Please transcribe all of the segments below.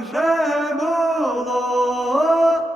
О, як же було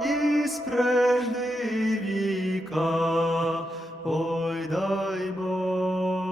із прежди віка, ой дай Бог.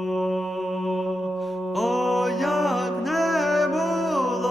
О, як не було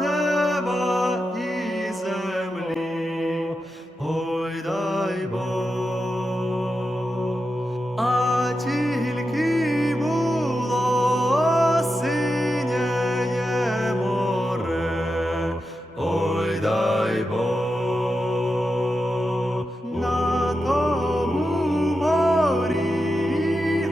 неба і землі, ой дай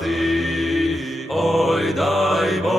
ти, ой дай бо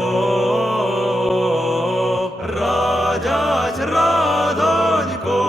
радять радонько,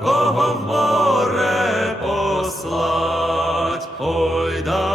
кого в море послать, ой дай.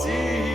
assim.